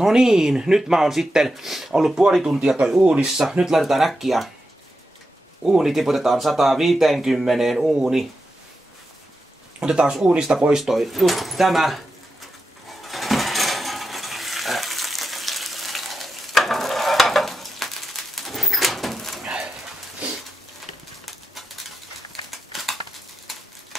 No niin, nyt mä oon sitten ollut puoli tuntia toi uunissa. Nyt laitetaan äkkiä uuni, tiputetaan 150 uuni. Otetaan uunista pois toi just tämä.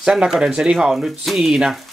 Sen näköinen se liha on nyt siinä.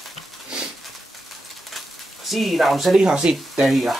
Siinä on se liha sitten ja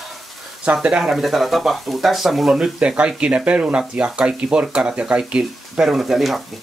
saatte nähdä mitä täällä tapahtuu. Tässä mulla on nyt kaikki ne perunat ja kaikki porkkanat ja kaikki perunat ja lihat. Niin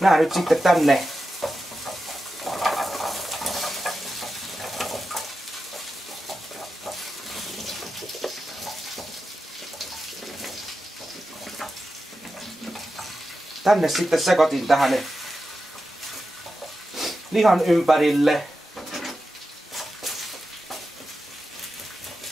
nää nyt sitten tänne tänne sitten sekoitin tähän lihan ympärille.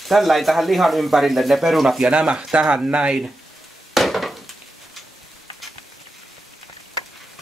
Tällä tähän lihan ympärille ne perunat ja nämä tähän näin.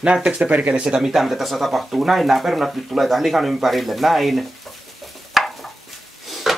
Näettekö te perkele sitä mitä, mitä tässä tapahtuu? Näin nämä perunat nyt tulee tähän lihan ympärille näin.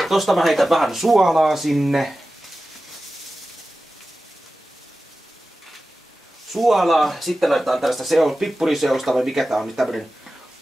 Tosta mä heitän vähän suolaa sinne. Suolaa, sitten laitetaan tällaista seo, pippuriseosta vai mikä tää on, niin tämmönen,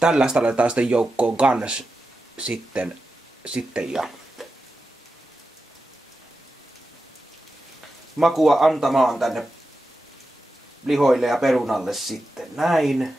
tällaista laitetaan sitten joukkoon kans sitten, sitten ja makua antamaan tänne lihoille ja perunalle sitten. Näin.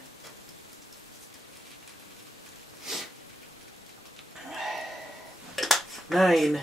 Näin.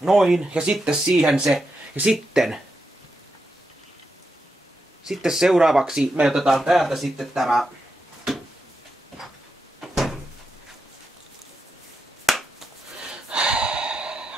Noin. Ja sitten siihen se. Ja sitten. Sitten seuraavaksi me otetaan täältä sitten tämä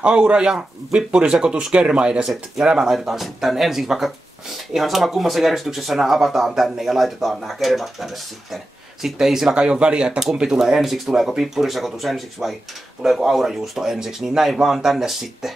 aura ja vippurisekoitus kermaideset. Ja nämä laitetaan sitten tänne ensin, vaikka ihan sama kummassa järjestyksessä nämä avataan tänne ja laitetaan nämä kermat tänne sitten. Sitten ei sillä kai ole väliä, että kumpi tulee ensiksi, tuleeko pippurisekoitus ensiksi vai tuleeko aurajuusto ensiksi. Niin näin vaan tänne sitten.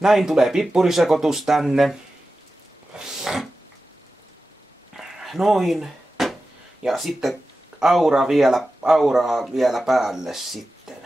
Näin tulee pippurisekoitus tänne. Noin. Ja sitten aura vielä, auraa vielä päälle sitten.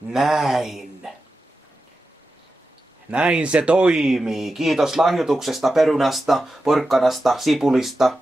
Näin. Näin se toimii. Kiitos lahjoituksesta, perunasta, porkkanasta, sipulista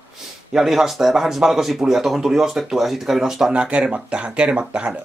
ja lihasta ja vähän valkosipulia tuohon tuli ostettua ja sitten kävin ostaa nämä kermat tähän, kermat tähän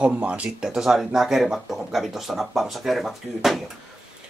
hommaan sitten, että sain nämä kermat kävin tuosta nappaamassa kermat kyytiin.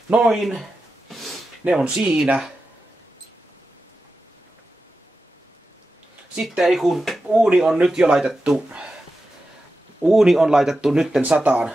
Noin. Ne on siinä. Sitten ei kun uuni on nyt jo laitettu, uuni on laitettu nytten sataan.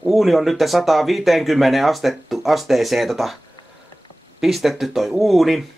Uuni on nyt 150 astettu, asteeseen tota, pistetty toi uuni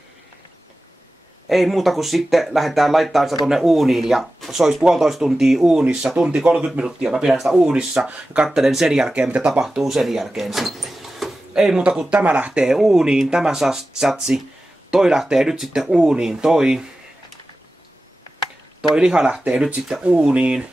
ei muuta kuin sitten lähdetään laittaa sitä tonne uuniin ja se olisi puolitoista tuntia uunissa, tunti 30 minuuttia mä pidän sitä uunissa ja katselen sen jälkeen mitä tapahtuu sen jälkeen sitten. Ei muuta kuin tämä lähtee uuniin, tämä satsi, toi lähtee nyt sitten uuniin, toi. Toi liha lähtee nyt sitten uuniin.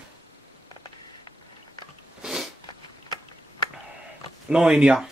Noin ja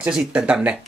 se sitten tänne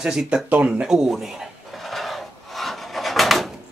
se sitten tonne uuniin.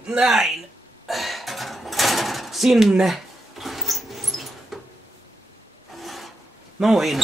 Näin. Sinne. Noin.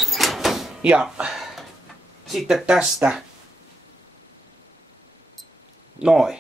Ja sitten tästä. Noin.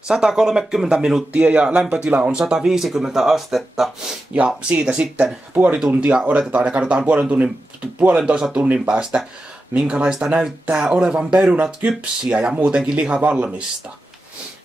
130 minuuttia ja lämpötila on 150 astetta. Ja siitä sitten puoli tuntia odotetaan ja katsotaan puolen tunnin, puolentoista tunnin päästä minkälaista näyttää olevan perunat kypsiä ja muutenkin liha valmista.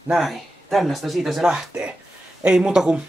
Näin, tällaista siitä se lähtee. Ei muuta kuin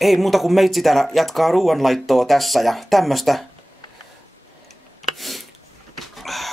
ei muuta kuin meitsi täällä jatkaa ruoanlaittoa tässä ja tämmöstä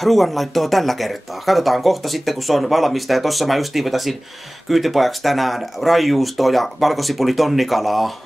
ruoanlaittoa tällä kertaa. Katsotaan kohta sitten, kun se on valmista. Ja tossa mä justiin vetäsin kyytipojaksi tänään raijuustoa ja valkosipuli tonnikalaa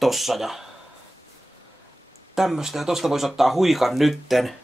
tossa. Ja tämmöstä. Ja tosta voisi ottaa huikan nytten.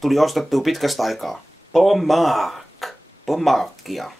tuli ostettua pitkästä aikaa. Pommaak. Pommaakkia.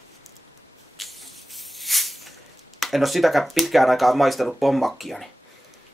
En ole sitäkään pitkään aikaan maistanut pommakkia, niin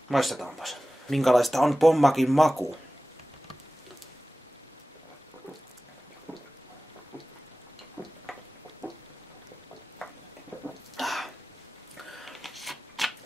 maistetaanpas. Minkälaista on pommakin maku?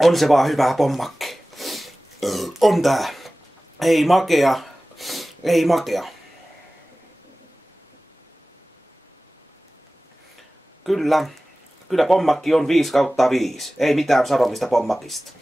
On se vaan hyvää pommakki. On tää. Ei makea. Ei makea. Kyllä. Kyllä pommakki on 5 kautta 5. Ei mitään sanomista pommakista.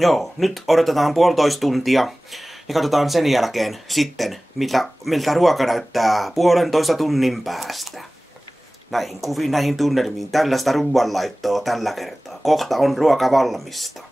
Joo, nyt odotetaan puolitoista tuntia ja katsotaan sen jälkeen sitten, miltä, miltä ruoka näyttää puolentoista tunnin päästä. Näihin kuviin, näihin tunnelmiin, tällaista ruoanlaittoa tällä kertaa. Kohta on ruoka valmista.